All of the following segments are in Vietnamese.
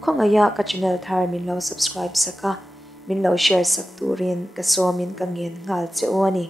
kho ngaya ka channel thar min lo subscribe saka min lo share sak turin ka so min ka ngien ngal che oni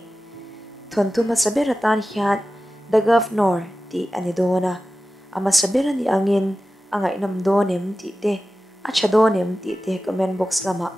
thon tu ma sabera tan hian the governor ti ani dona ama sabera ni angin angai nam do nem ti te, acha do nem ti te comment box lama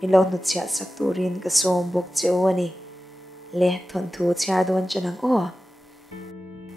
min lo nu chia sak turin ka som bok che oni le thon thu chia don chanang o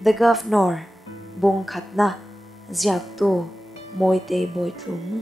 the governor, bung khatna ziak tu môi tê bồi tlung.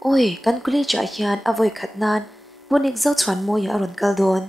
Ôi, căn cứ kuli cho hian avoy khát nan, buôn ích dấu chuẩn môi ya aron caldon.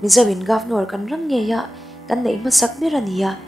Mình giờ mình gặp nổi căn răng nghe ya, căn nấy mất sắc biết anh ya,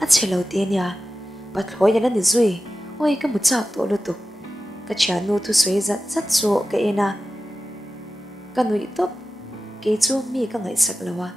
ăn chè lâu tiên ya. Bắt lối ya năn duy, ôi cái một chạc tổ lô tục. Cái chả nô thu xuế giặt rất rộ cái ena. Căn nụy tốc, kế chu mi căn ngại sắc lâu à.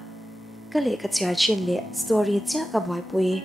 Cái lệ cái chả trên lệ story chắc cả bói bùi.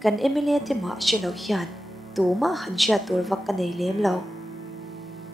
Căn Emily thì mọ chuyện lâu hian, tu ma han chia tur vak ka nei lem lo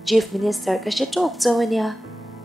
chief minister ka she tok chawanya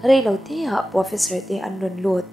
rei lo te ha professor te an ron lut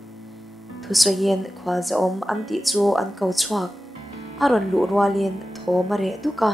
thu so yen khwal za om an ti chu an kau chuak aron lu rwalin tho mare duka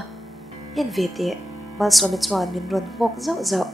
yen ve te mal so mi chuan min ron ngok zau zau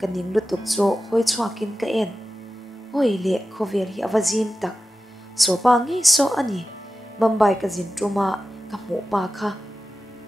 kaning lutuk chu hoi chuakin ka en hoi le khovel hi avazim tak so pa ngi so ani mumbai ka zin truma ka mu pa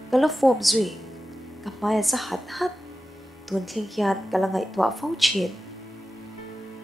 ka kala fom zui ka maya sa hat hat tun thling hian kala ngai twa fo chin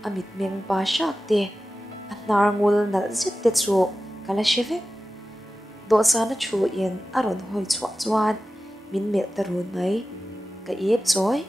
amit meng ba shak te anar ngul nal zit te chu ka la sheve do sa na chu yen aron hoi chwa chuan min mel ta run mai ka yep choi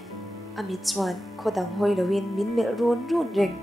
amit chuan khodang hoi lawin min mel run run reng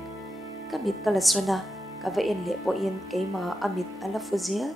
kamit kala sona ka va en le po in keima amit ala fuzel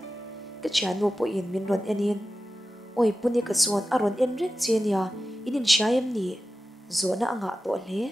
ka chanu po in min ron enin oi puni ka chuan a ron en rek chenia inin shayam ni zona anga to le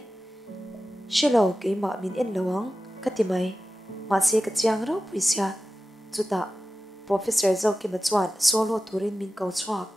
shelo ke ma min en lawang katimai ma se ka chiang ro puisia chuta professor zo ki ma chuan solo turin min kau chuak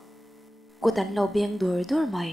ko tan lo beng dur dur mai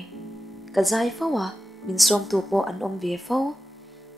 ka zai fawa min som tu po an om ve fo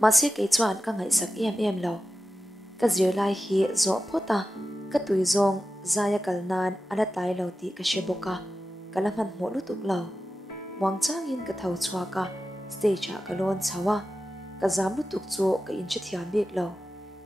ma se ke chuan ka ngai sak em em lo ka zir lai hi zo phota ka tui zong zaya kalnan ala tai lo ti ka sheboka kalaman mo lutuk lo wang changin ka thau chua ka stage ka lon chawa ka zam lutuk chu ka in chi thiam bek lo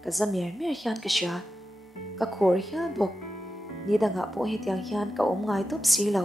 ka zamir mer hian ka sha ka khor hian bok, ni da nga po he tiang hian ka om ngai top si lo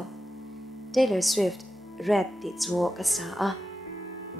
Taylor Swift, red ti chu ka sa a,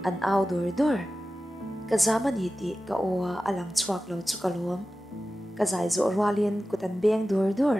an outdoor door ka zama ni ti ka owa alang chuak lo chu ka luam ka zai zo rwalin kutan beng dur dur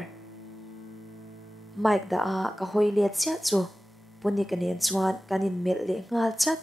Mike da a ka hoi le sia chu puni ka nen chuan kanin mel le ngal chat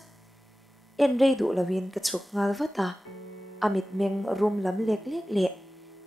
en rei du lawin ka chuk ngal vata amit meng rum lam lek lek le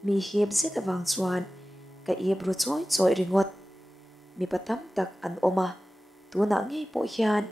mi hiep zet awang chuan ka ieb ru choi choi ringot mi patam tak an oma tuna ngei po hian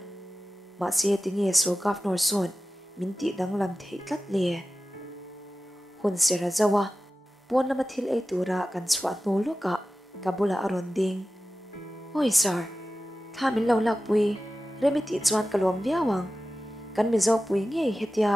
ma se tinge so governor son minti dang lam thei tlat le hun sera zawa pon lama thil ei tura kan chwa no loka kabula aron ding oi sir tha min lo lak pui remi ti chuan kalom viawang kan mi zo pui nge hetia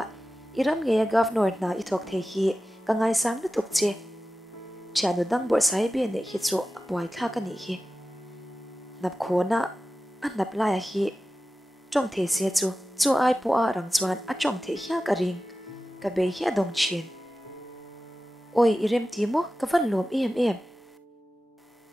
iram nge governor na i thok the hi ka ngai sang na tuk che chanu dang bor sai be ne hi chu apoi tha ka ni hi nap khona an nap la ya hi trong the se chu chu ai po a rang chuan a trong the hia ka ring ka be hi dong chin ôi irem tí mô ka văn lồm em em.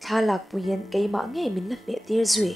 Tha lạc bù yên cây mã nghe mình lập mẹ tiêu rủi.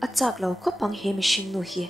A chạc lâu có bằng hề mì sinh nô hiệp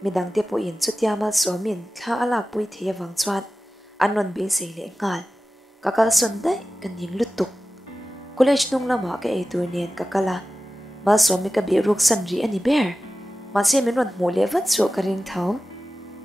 mình đang tiếp bụi chút tia mà số mình khá á lạc bùi thế vàng choan anh non bên xây lệ ngal các cái xuân đấy, cần những lút tục. College nung là mà cái ấy tuổi nền các cái là. Mà số mình cái bị ruột sân rỉ anh bear mà xem mình luôn mua lệ vật số cái ring thấu.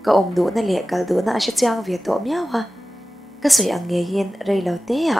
Các ông đủ na lệ cái đủ na sẽ trang việt tổ miao ha ka soi ang nge yin rei lo te ya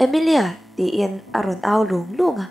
emilia ti in aron aw lung lunga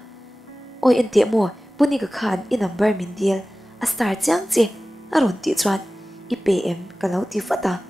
oi en te mo puni ka khan i number min deal a star chang che aron ti chuan i pm ka lo ti fata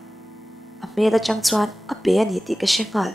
a me la chang chuan a pe ani ti ka shengal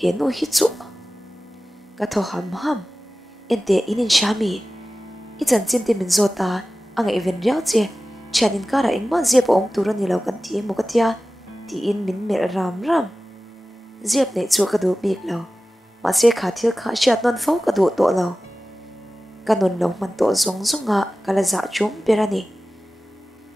he no hi chu ka tho ham ham in te inin shami i chan chin ti min zota anga event riau che chanin kara engma zep om turani lo kan ti mo ka tia ti in min mer ram ram diệp này chua cái đồ biệt lâu mà xe khá thiếu khá chặt non phố cái đồ tổ lâu cái nôn lâu mình tổ giống giống ngạ cái là dạo chúng bia ra nè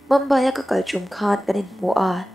mâm bay cái cái chúng khát cái nên mua à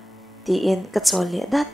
thì yên cái cho lẽ đắt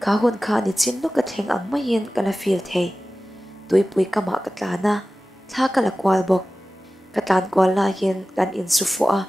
khá hôn khá thì chín lúc cái thèn ăn mấy yên cái là phiền thề. Tuổi bụi cái mạ cái lá na tha cái là qual bọc cái tàn qual la yên cái in sư phụ à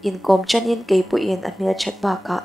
in kom chân yên cây bụi yên, ăn mía chặt bạc cả.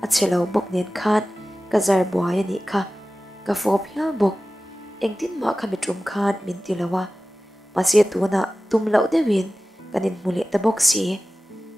À chế lâu bọc nên khát ka zar buaya ni kha. Ka fop hial bok eng tin ma kha mi trum khan min tilawa masia tuna tum lau de win kanin muli ta bok si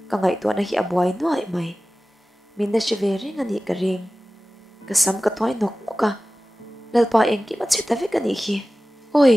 ka ngai tu na hi abuai noi mai min na shive ring ani ka ring ka sam ka thoi nok ka lalpa eng ki ma cheta ve ka ni hi oi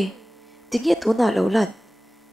tingi tu na lo lan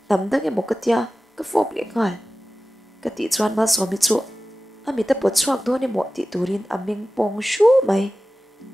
nam dang e mokatia ka fop le ngal ka ti chuan ma somi chu ami ta pot chuak do ni mo ti turin aming pong shu mai.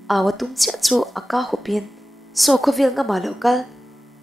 Awa tum chia chu aka hopin so khovil nga ma kal.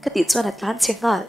Kati chuan a tlan chengal.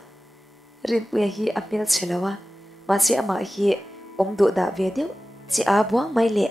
Rin puya hi amil chelawa ma ama hi om do da ve deu chi a buang mai le.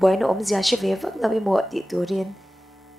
Boy no om zia she ve vak lawi mo ti turin.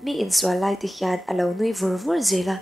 Mi in swa lai ti hian alaw nui vur vur zela.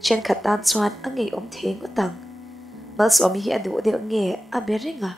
Chen khatan chuan angei om theng utang. tang mal so mi hi adu deu nge a beringa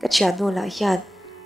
ka cha la hian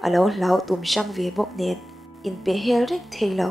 a lo lau tum sang ve bok nen in pe hel rek theilo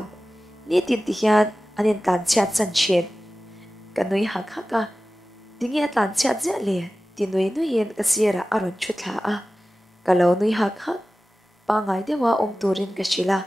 ni tin ti hian anin tan chat chan chen kanui nui hak à. haka dingi atlan chat zia le ti nui nu yen ka sira aron à chu à. thla a ka lo nui hak hak pa ngai de wa om turin ka shila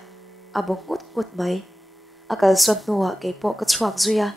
abong ngut ngut mai akal son nuwa ke po ka chuak zuya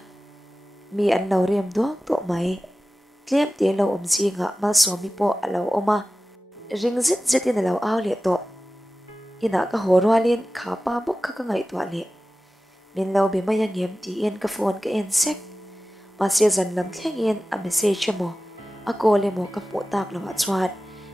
mi an lo rem duak to mai tlem te lo om zinga ma so mi po alo oma ring zit zit in lo aw le to ina ka horwalin kha pa bok kha ka ngai to le min lo bi maya ngem ti en ka phone ka en sek. Ma se zan lam thleng en, a message mo. A kole mo ka pu tak lo chuan,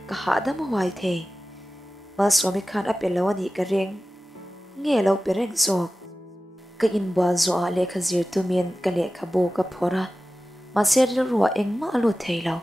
ka ha da mo wai the. Ma swami khan a pe lo ani ka reng. Nge lo pe reng zok. Ka in ba zo a le kha zir tu min, ka le kha bo ka phora. Ma se ri ruwa eng ma lo thei lo.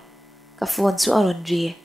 Ka phone chu aron ri.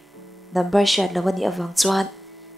Number shat lo ani awang chuan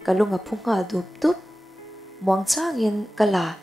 ka lunga phunga dup tup, muang changin kala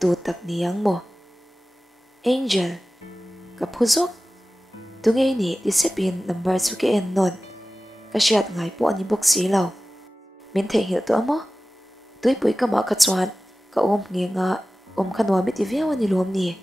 tu tak niyang mo. Angel, ka phuzok tungay ni disipin number su ke en non, ka siat ngai po ani bok si law min the hil to amo, tui pui ka ma ka chuan, ka om nge nga, om khanwa mi ti viaw ni lom ni.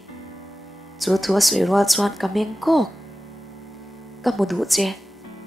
Chu thua sui rwa chuan ka meng kok, ka mudu che,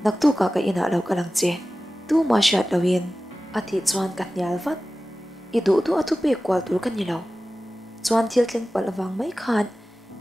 nak ka ka ina lo ka lang che. Tu ma shat lawin athi chuan ka nyal vat i du tu athu pe kwal tur kan ni lo chuan thil tleng pal awang mai khan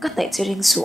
ka nai che ring su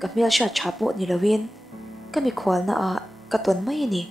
ka mel sha chapo ni lawin ka mi khwal na a ka ton mai ni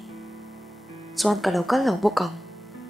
chuan ka lo kal lo bokang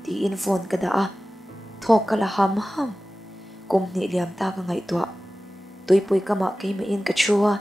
ti in phone ka da a thok ka la ham ham kum ni liam ta ka ngai tua tui pui ka ma ke me in ka chua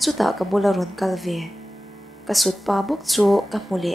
chu ta ka bula ron kal ve ka sut pa bok chu ka mule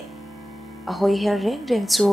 a hoi her reng reng chu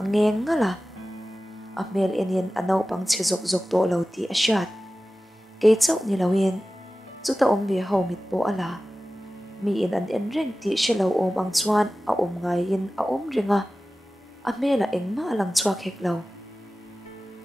angeng ngala a mel enin anau pang che zok zok to lo ti a shat ke chau ni lawin chu ta om ve ho mit po ala mi in an en reng ti she lo om ang chuan a om ngai in a om ringa a. Mela eng ma lang chuak hek lo.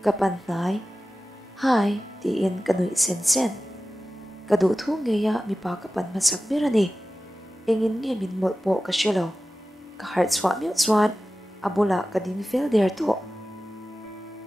Kapan nai. Hai, ti in kanui sen sen. Kadu thu ngeya mi pa kapan ma sak berani engin nge min mol po ka she lo ka har chwa mi chuan abula ka ding fel der to.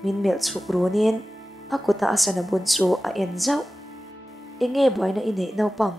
Min mel chuk runin akuta asana bun chu a en zau inge boy na ine no pang.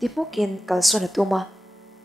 Ti mukin kalso na tuma,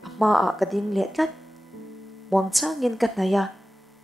ama a kading le tat muang changin kat na ya,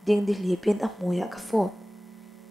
ding di lipin a muya ka fo.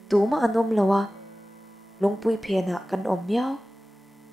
Tuma anom lawa lungpui phena kan om yaw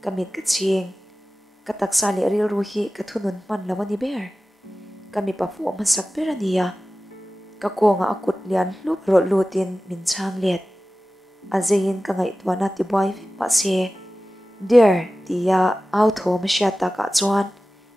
kamit ka ching kataksa le ril ruhi kathunun man lawa ni ber kami pa fu masak perania ka ko nga akut lian lup ro lutin min chang let azein ka ngai tuana ti boy pa se dear tia au tho ma sha ka chuan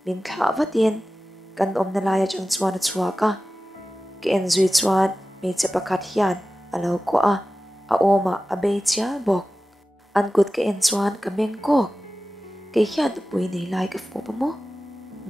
min kha vatin kan om na laya chang chuan chua ka. Ke en zui chuan me che pakhat hian alo ko a a oma a be chia bok. An kut chuan ka meng kok ke hian pui nei lai ka fu pa mo.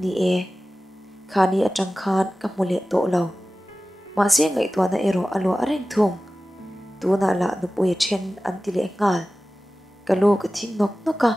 Ni e khani atang khan ka mule to lo. Ma se ngai to na ero alo areng thung. Tu na ah la nu pui chen an ti le ngal. Ka lo ka thing nok noka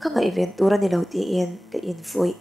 ka ngai ven tura ni lo ti en, ka in fui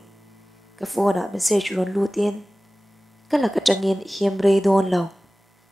ka phone a message ron lu tin ka la ka tangin hiam re don lo.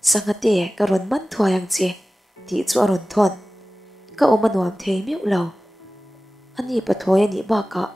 Sangate ka ron man thua yang che. Ti chu ron thon. Ka oma nuam thei miu lo. Ani pathoy ani ba ka ah.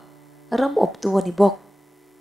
ram op tu ani bok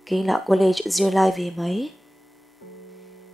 keila college zir lai mấy? Mai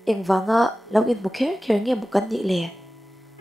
eng wanga lo in mu kher kher nge mu kan ni le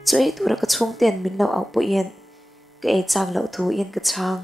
choi tu ra ka chung ten min lo au po yên, ka e chang lo thu yên ka chang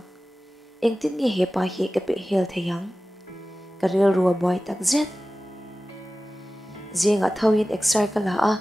eng tin nge he pa hi ka pe hel theyang ka rel ruwa boy tak zet zinga thawin exer ka la a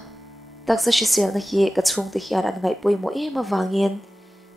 tak sa shisel na hi ka chung te hian an ngai poi mo e ma wangin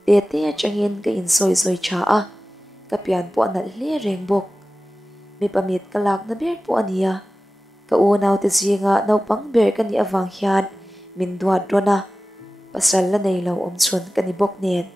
te te changin ka in soi soi cha a ka pian po na le reng bok mi pamit kalak na ber po ania kaunaw u naw te zinga naw ber kani awang hian min duat rona pasal la nei lo om chun ka bok nen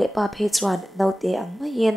le pa phe chuan ang ma yen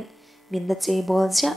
min na che bol ja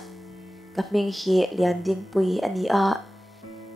ka ming hi lian ding pui ani a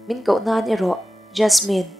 min ko nan ero, jasmine,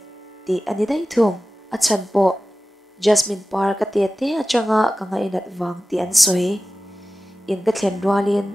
ti ani dai thung a chan po. Jasmine park ka te te achanga ka nga inat wang ti an soi in ka thlen rualin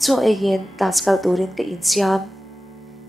cho ấy again taskal turin ka in siam.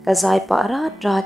Ka zai pa rat rat.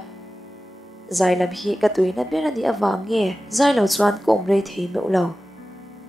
Zai lam hi ka tuina bera ni awang nge. Zai lo chuan kom rei thei me ulo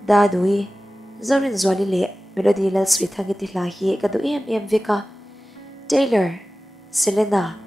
da dui. Zorin zwali le. Melody la sri thangi ti hla hi ka du em em veka taylor, selena,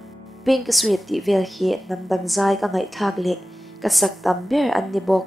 pink sweet ti vel hi namdang zai ka ngai thak le. Ka sak tam ber an ni bok.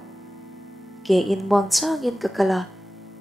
Ke in muang changin ka kala.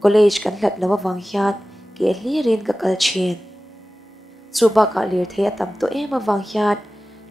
College kan hlat lawa wang hian ke hlirin ka kal chen chuba ka lir the tam to em awang hian.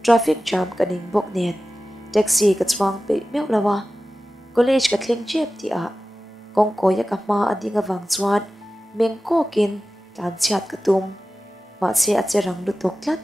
Traffic jam ka ning bok nen. Taxi ka chuang pe meu lawa college ka thleng chep ti a. Kong ko ya ka ma ading awang chuan. Meng ko kin tan chat ka tum. Ma se a che rang lu tok tlat.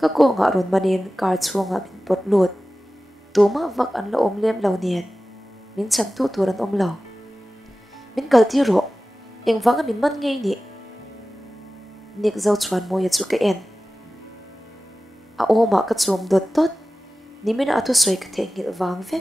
Ka ko nga ron manin kar chunga min pot lut tuma vak an lo om lem lo nen. Min chan tu turan om lo. Min kal ti ro Yang wanga min man ngay ni nik zau chuan mo ya chu ka en a oma ka chuam dot tot ni mina atu soi ka the ngil vang ve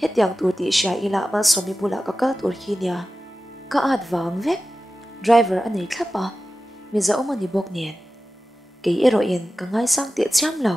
het yang tur ti sha ila ma somi bula ka ka tur hi nia ka at vang ve driver anei thapa. mi za oma ni bok nen ke ero in ka ngai sang te cham lo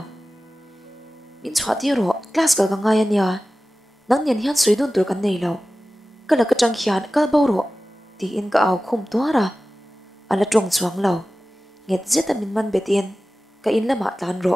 min chwa ti ro class ka ka ngai ania nang nian hian sui dun tur kan nei lo kala ka chang hian ka bau ro thì in ka au khum to ra ala trong chuang lo nget zeta min man betin ka in lama tlan ro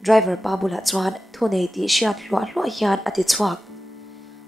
driver pa bula chuan. Thu nei ti shiat hlua hlua hian ati chuak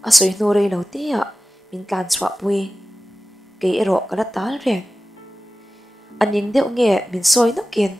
a soi nu rei lo te a min tlan chwa pui ke ero kala tal reng aning deuh nge min soi no kin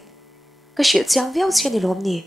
ka shil chiang viau chen ni lom ni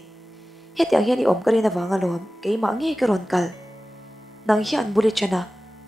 hetiang hian i om karina wanga lom ke ma nge ka ron kal nang hian buli chana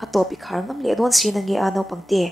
atop ikhar ngam le don sina nge ano pangte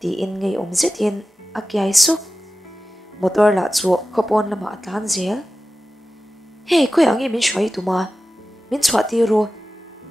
ti in nge om zet in a suk. Motor la chu khopon lama atlan zel. He khoi angi min shoi tuma min chwati ro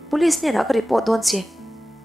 police ne ra ka report don che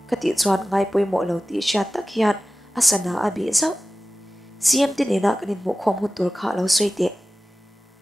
kati chuan ngai poi mo lo ti sha tak hian asana abi zau. Cm tin ina kanin mo khom hutur kha lo soite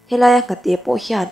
helaya ngate po hian.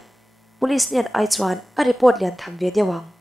Police ne ai chuan a report lian tham ve dewang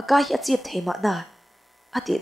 aka hi achip theima na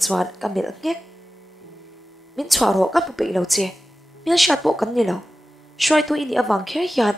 xoan cả miệng nghe min chwa ro cả một pe lâu chê. Min sát bộ kan ni lâu. Xoay tôi ini awang kher hian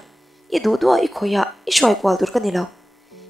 i du ya i khoya quá được kwal dur lâu.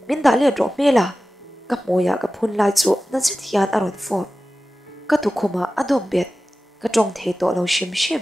Mình đã liền da le là, cả mồi ya cả phun lai chu na chit hian aron fo ka tu khuma adom bet ka tong thei to lo shim shim.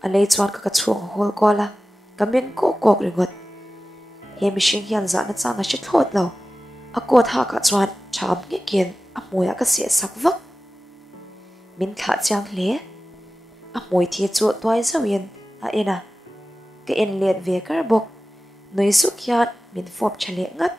A lei chuan ka ka chuang hol kola ka men cố kok ringot he mi shing hian za na là shi thlot lâu. À cô tha ka chuan chop nghe kiên a moya ka se sắc vak min thả chang hle a mùi moi chuột chu sao yên? A ena ke en let ve kar bok noi su khiat min fop chale ngắt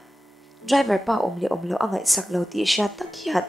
driver pa om le om lo angai sak lo ti sha tak hiat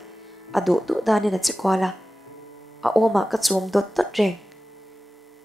adu tu dani na chikwala a oma ka chum dot tot reng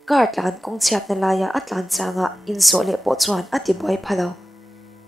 kar tlan kong chiat na laya atlan changa in so le po chuan ati boy phalo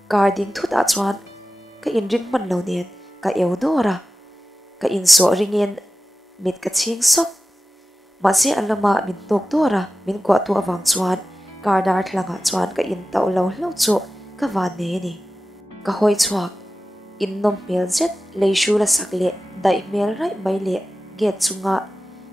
kar ding thu ta chuan ka in ring man lo nen ka eu dora. Ka in so ringin mit ka ching sok. Ma si alama min tok dora, min kwa tu awang chuan. Kar dar thlanga chuan, ka in tau lo hlo chu, ka wa ne ni. Ka hoi chuak. In nom mel zet leishu la sakle dai mel rai mai le ge chunga.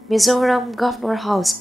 Mizoram Governor House,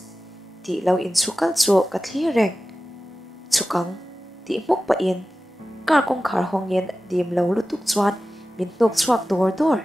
ti lo in sukal chu ka thli reng. Chukang, ti mok pa in. Kar kong khar hong yen dim lo lutuk chuan min nok chuak dor dor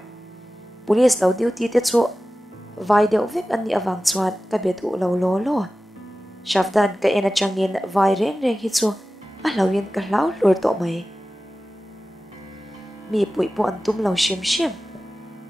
police lo duty te chu vai deuh vek ani ni awang chuan, ka be u lo lo lo shavdan ka ena changin vai reng reng hi chu a lo yen ka hlau lur to mai. Mi pui pu an tum lo shim shim.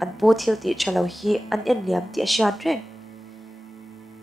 An po thil ti chalo hi an en liam ti a shan reng.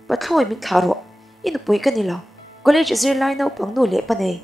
Pathloi min tharo in pui ka ni lo. College zir lai no pang nu le pa nei.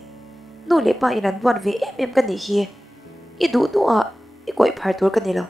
Nu le pa in an wan ve em em ka ni hi. I du du a i koi phar tur ka ni lo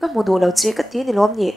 ka mu du lo che ka ti ni lom ni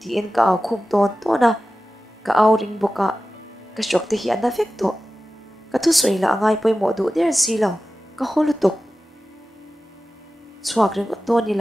ti in ka au khum ton to na ka au ring boka ka shok te hi an na vek to ka thu soi la angai poi mo du der si lo ka holu tuk chuak ring to ni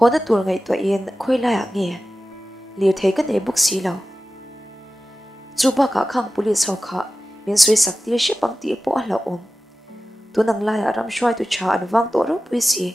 hồ đã tur ngày to yên khoi la ya nge lir thei ka ne buk lo chu ba ka khang police ho kha min sui sak ti shi pang ti po ala om tu nang lai aram xoay tôi cha anh vang to ro pui si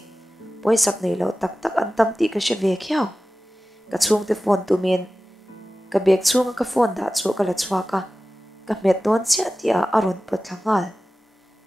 poi sak nei lo tak tak an tam ti ka she ve khiao ka chung te phone tu min. Ka bek chung ka phone da chu ka la chwa ka. Ka me ton ti a arun pa thangal.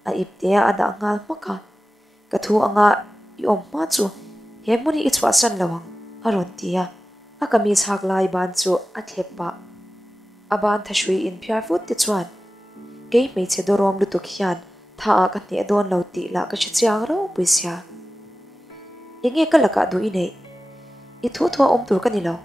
A ip te a da ngal ma ka. Ka thu anga yom ma chu. He muni i chwa san lawang arun ti a. A ka mi chak lai ban chu a thep pa a ban tha shui in phiar fut ti chuan. Ke me che do rom lu tu khian tha ka ne don lo ti la ka chi chiang ro pui sia. Inge ka laka du i nei i thu thua om tur ka ni lâu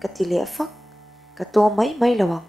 ka ti le fak ka to mai mai lawang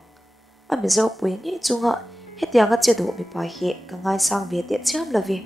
a mi zo pui nge chunga hetianga che do mi pa hi ka ngai sang ve te cham lawi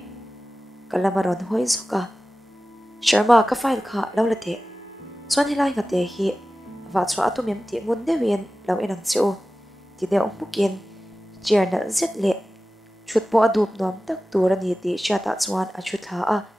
ka lamaron hoi zo ka sharma ka file kha là thế. Xuân chuan hilai nga te hi và cho atom em ti ngun de wen lo enang chu ti de ong pukin chair na zet le chut po adup nom tak tur ani ti sha ta chuan a chut ha a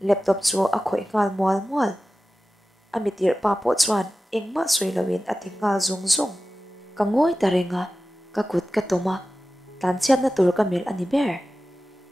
laptop chu a khoi ngal mual mual. Ami tir pa po chuan engma soi lawin a zung zung. Ka ngoi ta renga ka kut ka toma tan chiat na tur ka mel ani ber.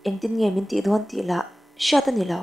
Engtin nge min ti don ti la shat ta lo.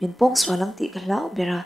Min pong swalang ti ka lau bera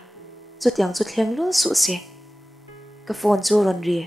chu tiang chu thleng lu su se. Ka phone chu ron ri.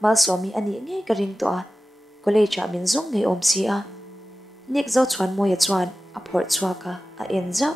Ma somi ani nge ka ring to a. College a min zung nge om si a nick zo chuan mo ya chuan, a phor chua ka a en zo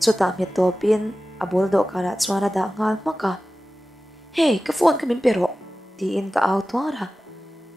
chu ta mi to pin a bul do ka ra chuan a da ngal ma ka hey ka phone ka min pero ti in ka au to ra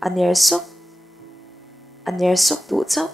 a ner sok a ner sok tu chau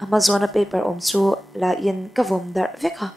Amazon paper om chu la in ka vom dar vek ha.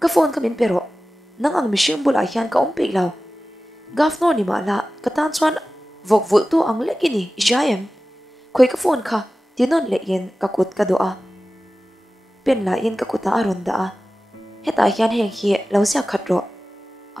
Ka phone ka min pero nang ang mishing bula hian ka om pe lau gafno ni ma la katan chuan vok vul tu ang lekini kini khoi ka phone kha. tinon le in kakut ka doa. Pin la in kakuta aron daa. Heta hian heng hi lau siya katro.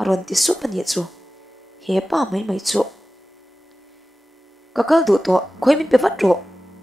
Aron ti su panye chu. He pa may may chu. Kakal du to koy min pevat ro.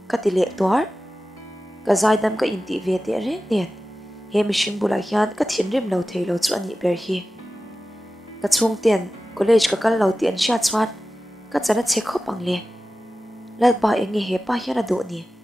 Katile tuar. Kazaidam ka inti vete rin nien. He mishin bula hian katin rim lau thay lau chu ani ber hi. Kachung tien college kakal lau tien siya chuan. Kachana chekho pang le. Lalpa ingi he pa hian adu ni.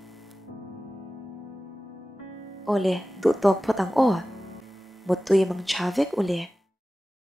Ole, dutok potang o. Mutuy mang chavek ule.